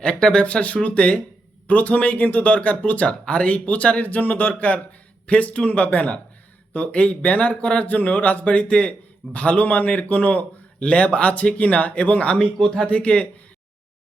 একটা ব্যবসার শুরুতে প্রথমেই কিন্তু দরকার প্রচার, আর এই প্রচারের জন্য দরকার ফেস্টুন বা ব্যানার। তো এই ব্যানার করার জন্য রাজবাড়িতে ভালো মানের কোনো ল্যাব আছে কি না এবং আমি কোথা থেকে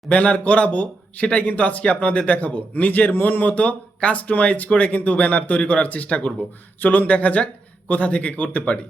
ব্যানার করাবো, সেটাই কিন্তু আজকে আপনাদের দেখাবো। নিজের মন মতো কাস্টমাইজ করে কিন্তু ব্যানার তৈরি করার চেষ্টা করব। চলুন দেখা যাক কোথা থেকে করতে পারি।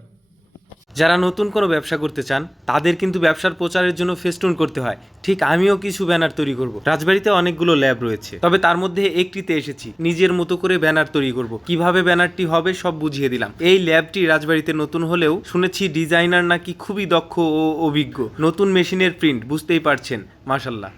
যারা নতুন কোনো ব্যবসা করতে চান, তাদের কিন্তু ব্যবসার প্রচারের জন্য ফেস্টুন করতে হয়। ঠিক আমিও কিছু ব্যানার তৈরি করব। রাজবাড়িতে অনেকগুলো ল্যাব রয়েছে। তবে তার মধ্যে একটিতে এসেছি। নিজের মতো করে ব্যানার তৈরি করব। কীভাবে ব্যানারটি হবে সব বুঝিয়ে দিলাম। এই ল্যাবটি রাজবাড়িতে নতুন হলেও শুনেছি ডিজাইনার নাকি খুবই দক্ষ ও অভিজ্ঞ। নতুন মেশিনের প্রিন্ট, বুঝতেই পারছেন। মাশাল্লাহ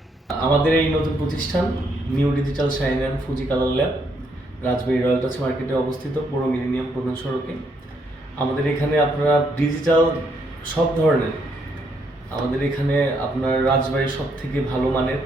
আমাদের এই নতুন প্রতিষ্ঠান new digital shine and Fuji colour lab, Rajbari royal touch মার্কেটে অবস্থিত পুরো মিলেনিয়াম প্রধান সড়কে। আমাদের এখানে আপনারা ডিজিটাল সব ধরনের, আমাদের এখানে আপনার রাজবাড়ির সব থেকে ভালো মানের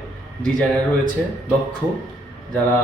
ডিজাইনার রয়েছে, দক্ষ, যারা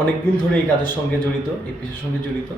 অনেক দিন ধরে এই কাজের সঙ্গে জড়িত, এই পেশার সঙ্গে জড়িত।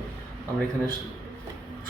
আমরা এখানে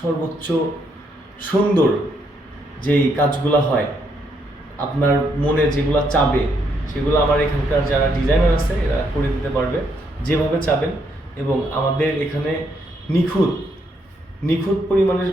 সর্বোচ্চ সুন্দর যেই কাজগুলো হয়, আপনার মনে যেগুলো চাবে, সেগুলো আমার এখানকার যারা ডিজাইনার আছে, এরা করে দিতে পারবে, যেভাবে চাবেন। এবং আমাদের এখানে নিখুঁত নিখুঁত পরিমাণের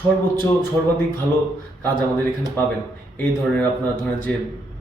সর্বোচ্চ, সর্বাধিক ভালো কাজ আমাদের এখানে পাবেন। এই ধরনের আপনার ধরেন যে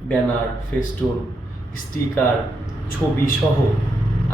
ব্যানার, ফেস্টুন, স্টিকার, ছবি সহ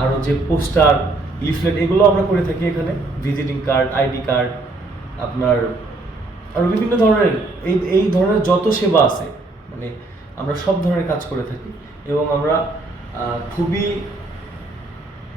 আরও যে পোস্টার, লিফলেট, এগুলো আমরা করে থাকি এখানে। ভিজিটিং কার্ড, আইডি কার্ড, আপনার আরও বিভিন্ন ধরনের, এই এই ধরনের যত সেবা আছে মানে আমরা সব ধরনের কাজ করে থাকি। এবং আমরা খুবই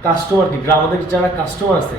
কাস্টমারকে আমাদের যারা কাস্টমার আছে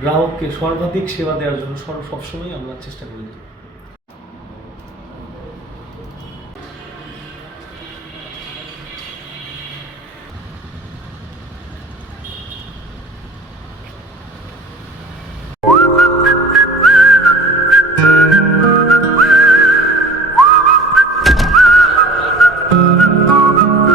গ্রাহককে সর্বাধিক সেবা দেওয়ার জন্য সব- সবসময় আমরা চেষ্টা করে থাকি।